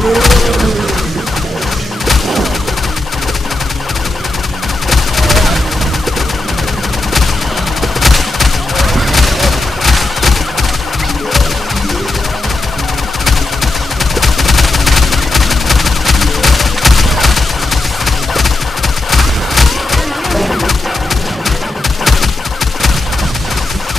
Oh,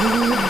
coming.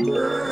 Música